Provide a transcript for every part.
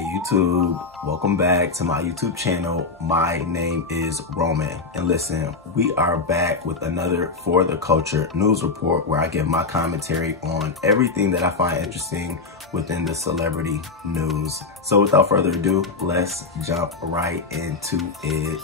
Hey YouTube, welcome back to my YouTube channel. My name is Roman. And listen, we are back with another For the Culture news report where I give my commentary on everything that I find interesting within the celebrity news. So without further ado, let's jump right into it.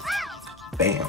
Bam.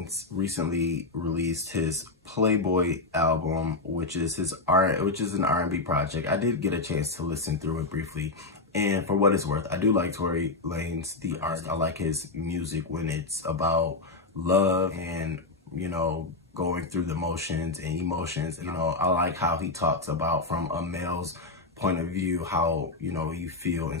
Lanez recently released his Playboy album, which is his R, which is an R&B project. I did get a chance to listen through it briefly, and for what it's worth, I do like Tory Lanez the art. I like his music when it's about love and you know going through the motions and emotions. You know, I like how he talks about from a male's point of view how you know you feel in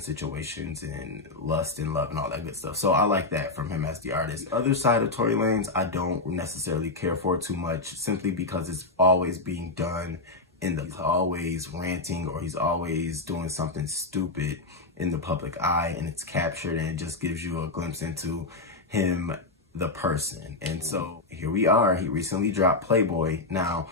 situations and lust and love and all that good stuff. So i like that from him as the artist. The other side of tory lanez i don't necessarily care for too much simply because it's always being done in the he's always ranting or he's always doing something stupid in the public eye and it's captured and it just gives you a glimpse into him the person. And so here we are. He recently dropped playboy. Now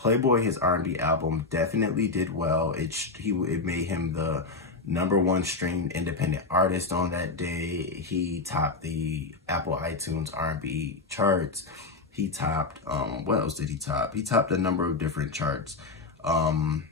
Playboy, his R&B album, definitely did well. It he it made him the number one streamed independent artist on that day. He topped the Apple iTunes R&B charts. He topped um what else did he top? He topped a number of different charts. Um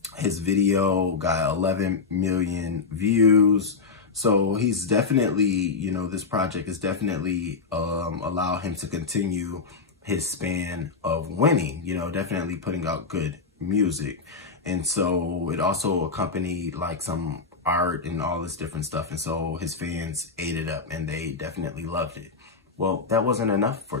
his video got 11 million views. So he's definitely, you know, this project is definitely um allow him to continue his span of winning, you know, definitely putting out good music. And so it also accompanied like some art and all this different stuff. And so his fans ate it up and they definitely loved it. Well, that wasn't enough for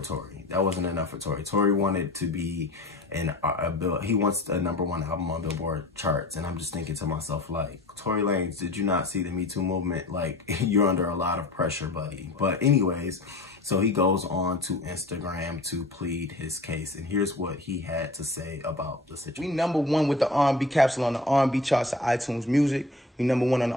Tory. That wasn't enough for Tory. Tory wanted to be an uh, a, a he wants a number one album on Billboard charts, and I'm just thinking to myself like, Tory Lanez, did you not see the Me Too movement? Like, you're under a lot of pressure, buddy. But anyways, so he goes on to Instagram to plead his case, and here's what he had to say about the situation. We number one with the R&B capsule on the R&B charts of iTunes Music. We number one on the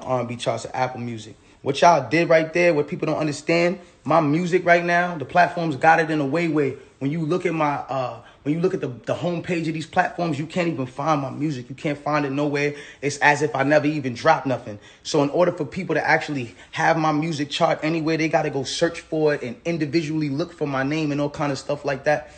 R&B charts of Apple Music. What y'all did right there, what people don't understand, my music right now, the platforms got it in a way where when you look at my uh when you look at the, the homepage of these platforms, you can't even find my music. You can't find it nowhere. It's as if I never even dropped nothing. So in order for people to actually have my music chart anywhere, they gotta go search for it and individually look for my name and all kind of stuff like that.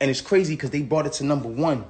And it's crazy because they brought it to number one.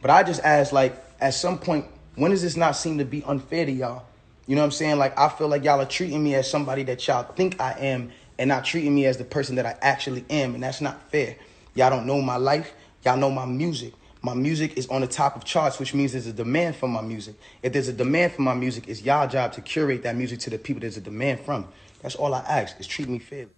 But I just asked like at some point, when does this not seem to be unfair to y'all? You know what I'm saying? Like, I feel like y'all are treating me as somebody that y'all think I am and not treating me as the person that I actually am. And that's not fair. Y'all don't know my life. Y'all know my music. My music is on the top of charts, which means there's a demand for my music. If there's a demand for my music, it's y'all job to curate that music to the people there's a demand from. That's all I ask is treat me fairly.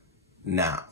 Now,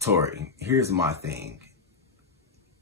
Tory, here's my thing.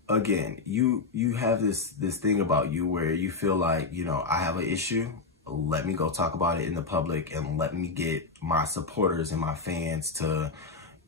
Again, you you have this this thing about you where you feel like, you know, I have an issue let me go talk about it in the public and let me get my supporters and my fans to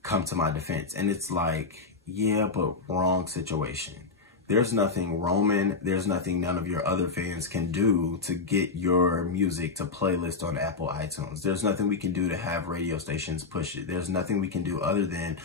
come to my defense. And it's like, yeah, but wrong situation. There's nothing Roman, there's nothing none of your other fans can do to get your music to playlist on Apple iTunes. There's nothing we can do to have radio stations push it. There's nothing we can do other than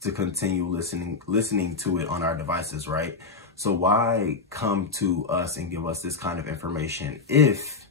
to continue listening listening to it on our devices, right? So why come to us and give us this kind of information if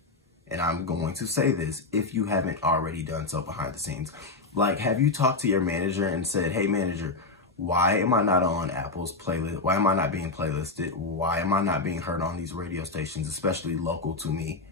and I'm going to say this if you haven't already done so behind the scenes. Like, have you talked to your manager and said, hey, manager, why am I not on Apple's playlist? Why am I not being playlisted? Why am I not being heard on these radio stations, especially local to me?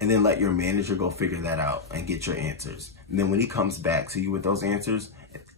And then let your manager go figure that out and get your answers. And then when he comes back to you with those answers,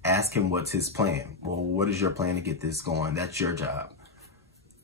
ask him what's his plan. Well, what is your plan to get this going? That's your job.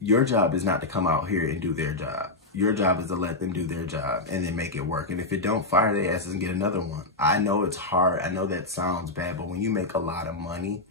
Your job is not to come out here and do their job. Your job is to let them do their job and then make it work. And if it don't, fire their asses and get another one. I know it's hard. I know that sounds bad, but when you make a lot of money,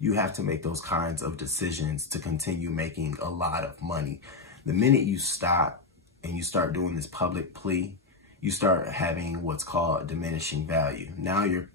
you have to make those kinds of decisions to continue making a lot of money. The minute you stop and you start doing this public plea you start having what's called diminishing value. Now you're,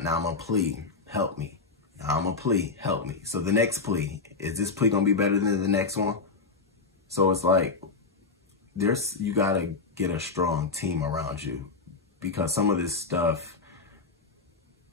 now I'm a plea, help me. Now I'm a plea, help me. So the next plea, is this plea gonna be better than the next one? So it's like, there's, you gotta get a strong team around you because some of this stuff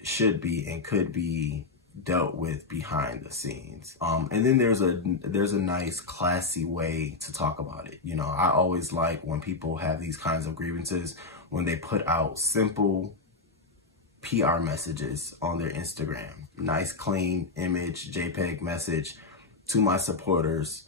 should be and could be dealt with behind the scenes. Um, and then there's a there's a nice classy way to talk about it. You know, I always like when people have these kinds of grievances when they put out simple PR messages on their Instagram. Nice clean image JPEG message to my supporters.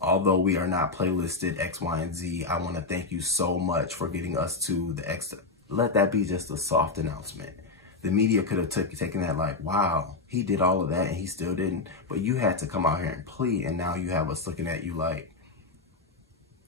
Although we are not playlisted X, Y, and Z, I want to thank you so much for getting us to the X. Let that be just a soft announcement the media could have took, taken that like, wow, he did all of that and he still didn't. But you had to come out here and plead, and now you have us looking at you like,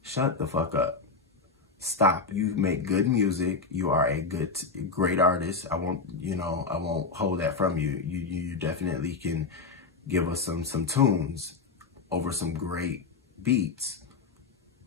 shut the fuck up. Stop. You make good music. You are a good, great artist. I won't, you know, I won't hold that from you. You, you definitely can give us some, some tunes over some great beats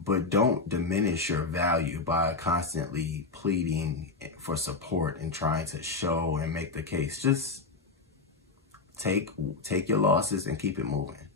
but don't diminish your value by constantly pleading for support and trying to show and make the case. Just take take your losses and keep it moving.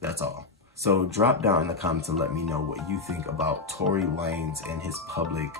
That's all. So drop down in the comments and let me know what you think about Tory Lanez and his public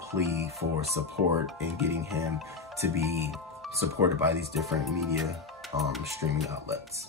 plea for support and getting him to be supported by these different media um, streaming outlets.